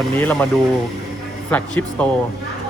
วันนี้เรามาดู flagship store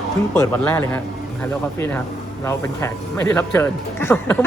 เพิ่งเปิดวันแรกเลยฮะฮัลโหลคอฟฟี่นะครับ เราเป็นแขกไม่ได้รับเชิญ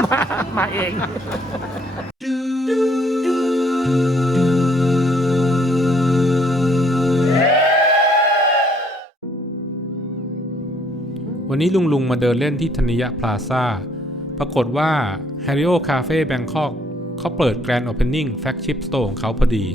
มามาเอง วันนี้ลุงลุงมาเดินเล่นที่ธนิยะพลาซ่าปรากฏว่า h a r r i o Cafe Bangkok เขาเปิด Grand Opening Flagship Store ของเขาพอดี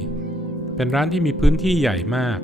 เป็นร้านที่มีพื้นที่ใหญ่มาก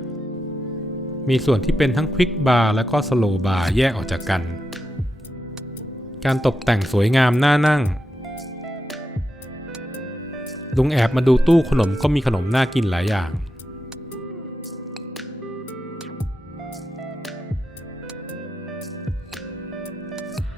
มีส่วนที่เป็นทั้ง Quick Bar และก็ Slow Bar แยกออกจากกัน การตกแต่งสวยงามน่านั่ง ลุงแอบมาดูตู้ขนมก็มีขนมน่ากินหลายอย่าง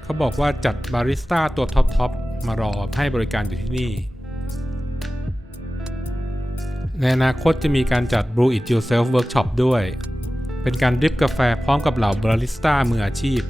เขาบอกว่าจัดบาริสต้าตัวท็อปทอปมารอให้บริการอยู่ที่นี่ในอนาคตจะมีการจัด Brew It Yourself Workshop ด้วย เป็นการดริปกาแฟพร้อมกับเหล่าบาริสต้ามืออาชีพ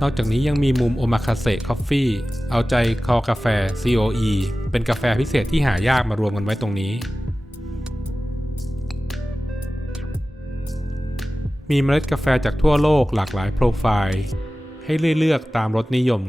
นอกจากนี้ยังมีมุมโอมาคาเซคอฟฟี่เอาใจคอกาแฟ COE เป็นกาแฟพิเศษที่หายากมารวมกันไว้ตรงนี้ มีเมล็ดกาแฟจากทั่วโลกหลากหลายโปรไฟล์ ให้เลือกตามรสนิยม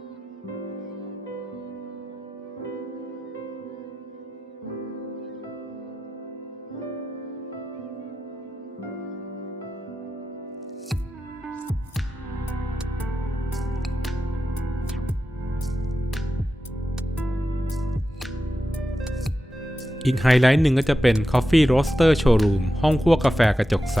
อีกไฮไลท์หนึ่งก็จะเป็น Coffee Roaster Showroom ห้องคั่วกาแฟกระจกใส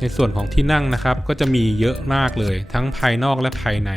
ในส่วนของที่นั่งนะครับก็จะมีเยอะมากเลย ทั้งภายนอกและภายใน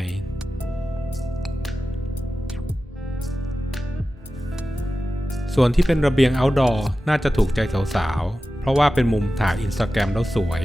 ส่วนที่เป็นระเบียง outdoor น่าจะถูกใจสาวๆ เพราะว่าเป็นมุมถ่ายอินสตาแกรมแล้วสวย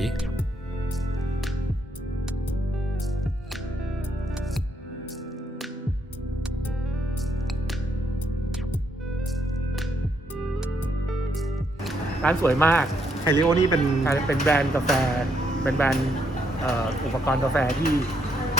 ร้านสวยมากไฮริโอนี่เป็นเป็นแบรนด์กาแฟ เป็นแบรนด์เอ่ออุปกรณ์กาแฟที่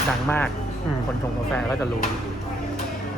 ดังมากอืมคนชงกาแฟก็จะรู้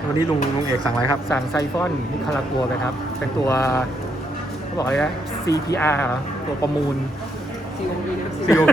วันนี้ลุงลุงเอกสั่งอะไรครับ สั่งไซฟอนคารากัวไปครับ เป็นตัวเขาบอกอะไรนะ CPR เหรอตัวประมูล COP COP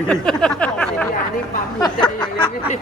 CPR นี่ปั๊มหัวใจอย่างเดียวไม่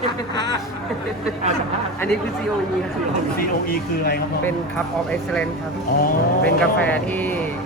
อันนี้คือ COE ครับ COE คืออะไรครับ เป็น Cup of Excellence ครับอ๋อเป็นกาแฟที่มี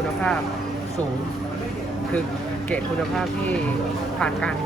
คุณภาพสูง คือเกรดคุณภาพที่ผ่านการ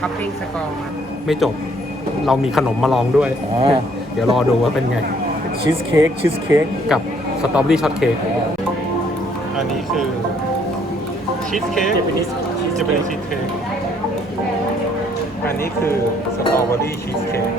คัพปิ้งสกอร์มาไม่จบ เรามีขนมมาลองด้วย อ๋อ เดี๋ยวรอดูว่าเป็นไง ชีสเค้กชีสเค้กกับสตรอเบอรี่ช็อตเค้กอันนี้คือชีสเค้ก Japanese จะเป็นชีสเค้กอันนี้คือสตรอเบอรี่ชีสเค้ก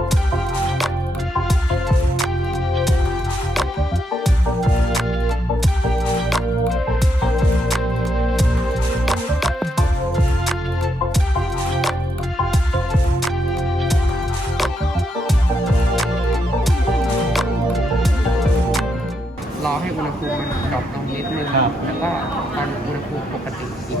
แล้วก็ตอนอุณหภูมิปกติอีก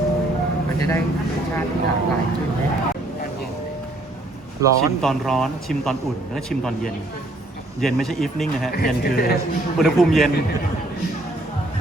มันจะได้รสชาติที่หลากหลายขึ้นตอนเย็นร้อชินมตอนร้อนชิมตอนอุ่นแล้วก็ชิมตอนเย็น เย็นไม่ใช่ evening นะฮะ เย็นคืออุณหภูมิเย็น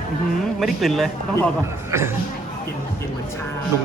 อื้อหือไม่ได้กลิ่นเลย ต้องรอก่อนกินกินเหมือนชาลุง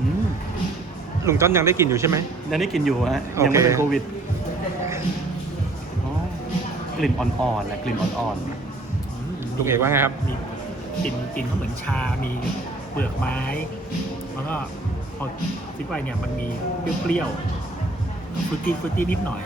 อืมลุงจ้อนยังได้กินอยู่ใช่ไหมยังได้กินอยู่ฮะโอเคยังไม่เป็นโควิดอ๋อกลิ่นอ่อนๆแหละกลิ่นอ่อนลุงเอกว่าไงครับ มี กลิ่นกลิ่นเขาเหมือนชา มีเปลือกไม้ แล้วก็พอซิปไปเนี่ยมันมีเปรี้ยวๆฟรุตตี้ฟรุตตี้นิดหน่อย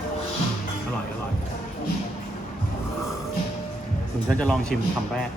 อร่อยอร่อยๆลุงจ้อนจะลองชิมคำแรก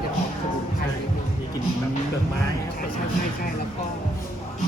เดี๋ยวขอสมุนไพรนิดนึงมีกลิ่นแบบเปลือกไม้คใช่รับใช่ใช่ใช่แล้วก็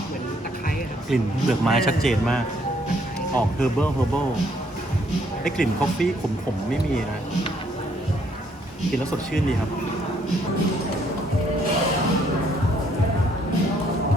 เหมือนตะไคร้อะครับกลิ่นเปลือกไม้ชัดเจนมาก ออกเฮอร์เบิลเฮอร์เบิลไอ้กลิ่นคอฟฟี่ขมๆไม่มีนะ กินแล้วสดชื่นดีครับ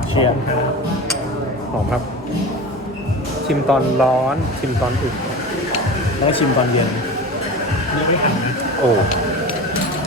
เชียร์หอมครับ ชิมตอนร้อน ชิมตอนอุ่นแล้วก็ชิมตอนเย็นยังไม่หันนะโอ้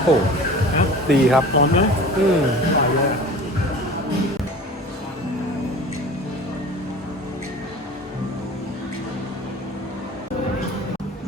โอ้นะดีครับ ร้อนเนอะอืมอร่อยเลย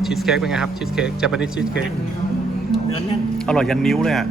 ชีสเค้กเป็นไงครับชีสเค้กจะเป็นชีสเค้กเนื้ อแน่นอร่อยยันนิ้วเลยอะ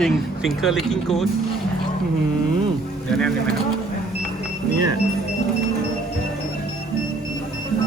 จริงฟิงเกอร์ลิกกิ้งกูดๆอื้อหือเนื้อแน่นใช่ไหมครับเนี่ย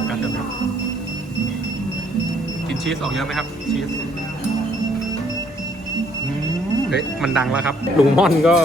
การเติมครับกินชีสออกเยอะไหมครับ ชีส อืมเฮ้ย มันดังแล้วครับ ลุงม่อนก็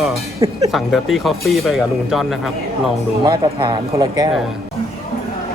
สั่งเดอร์ตี้คอฟฟี่ไปกับลุงจอนนะครับ ลองดูมาตรฐานคนละแก้ว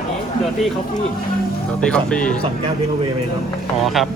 นี่เดอร์ตี้คอฟฟี่เดอร์ตี้คอฟฟี่ สั่งแก้วเทคเอาเวย์ไปครับ อ๋อครับ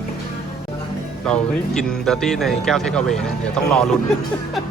เราเฮ้ยกินเดอร์ตี้ในแก้วเทคเอา a y นะเดี๋ยวต้องรอลุ้น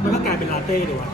มันก็กลายเป็นลาเต้ดีวะ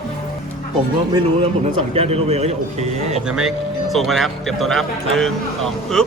ผมก็ไม่รู้นะผมต้องสั่งแก้วเทคเอาเวย์ก็ยังโอเค ผมยังไม่สูงไปนะครับ เตรียมตัวนะครับหนึ่งสองปึ๊บ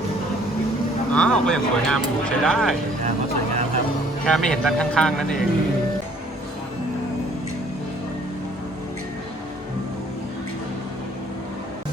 อ้าวก็ยังสวยงามอยู่ใช้ได้อ่าก็สวยงามครับแค่ไม่เห็นด้านข้างๆ นั่นเอง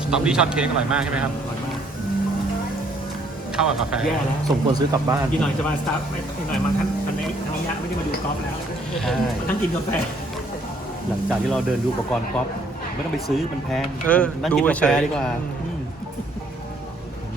สตรอเบอรี่ช็อตเค้กอร่อยมากใช่ไหมครับอร่อยมาก เข้ากับกาแฟแย่แล้วสมควรซื้อกลับบ้านอีกหน่อยจะมาสตาร์ทอีกหน่อยมาท่านท่านนี้ท่านนี้ไม่ได้มาดูกอล์ฟแล้วใช่มาทั้งกินกาแฟ หลังจากที่เราเดินดูอุปกรณ์ก๊อฟไม่ต้องไปซื้อมันแพงเออนั่งกินดูกาแฟเฉยดีกว่าอืม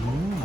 อืม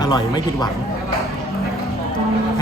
อร่อยไม่ผิดหวังแ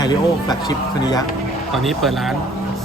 ฮริโอแฟลกชิพคณิยะตอนนี้เปิดร้าน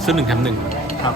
ซื้อหนึ่งแถมหนึ่งครับ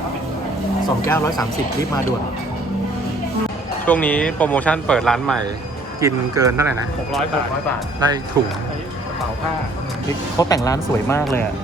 สองแก้วร้อยสามสิบรีบมาด่วน ช่วงนี้โปรโมชั่นเปิดร้านใหม่ กินเกินเท่าไหร่นะ600บาทร้อยบาทได้ถุงใช้กระเป๋าผ้าเขาแต่งร้านสวยมากเลยอะ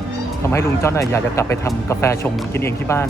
ทำให้ลุงจ้อนอะอยากจะกลับไปทำกาแฟชงกินเองที่บ้าน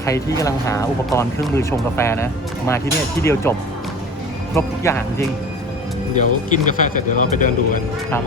ใครที่กำลังหาอุปกรณ์เครื่องมือชงกาแฟนะ มาที่เนี่ยที่เดียวจบ ครบทุกอย่างจริง เดี๋ยวกินกาแฟเสร็จเดี๋ยวเราไปเดินดูกัน ครับ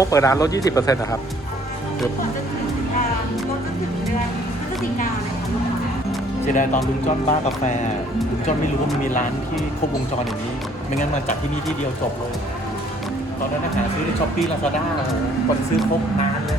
ช่วงเปิดร้านลด 20%นะครับผลจะถึงเอ่อรถจะถึงเดือนพฤศจิกายนนะคะลูกค้าเสียดายตอนลุงจ้อนบ้ากาแฟลุงจ้อนไม่รู้ว่ามันมีร้านที่ครบวงจรอย่างนี้ ไม่งั้นมาจากที่นี่ที่เดียวจบเลย ตอนนั้นนะหาซื้อในช้อปปี้ลาซาด้าคนซื้อครบนานเลย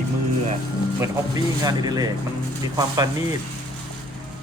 ฝีมืออะเหมือนฮ็อบบี้งานอดิเรกมันมีความประณีต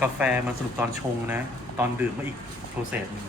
กาแฟมันสนุกตอนชงนะ ตอนดื่มก็อีกโปรเซสหนึ่ง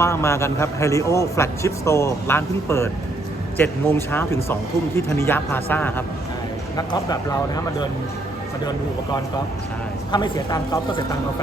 ว่างๆมากันครับ h e l i o Flagship Store ร้านเพิ่งเปิด7โมงเช้าถึง2ทุ่มที่ธนิยะพลาซ่าครับ นักกอล์ฟแบบเรานะมาเดินมาเดินดูอุปกรณ์กอล์ฟใช่ถ้าไม่เสียตังค์กอล์ฟก็เสียตังค์กาแฟ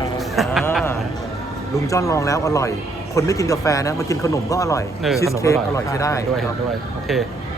ลุงจ้อนลองแล้วอร่อย คนไม่กินกาแฟนะมากินขนมก็อร่อยเออชีขสนมเค้กออร่ร่ออยยใช้ได้ด้วยครับด้วย โอเค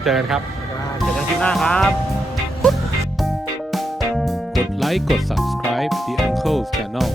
เจอกันครับ เจอกันที่หน้าครับ กดไลค์กด subscribe The Uncle's Channel